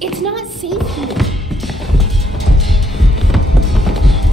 It's not safe here.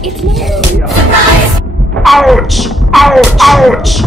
It's not. Ouch! Ouch! Ouch!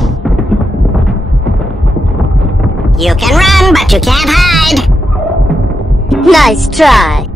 You can run, but you can't hide. Nice try.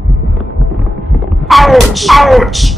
Ouch! Ouch!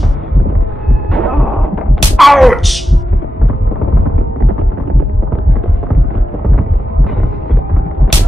Ouch!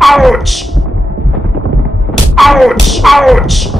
Ouch! Ouch! Ouch!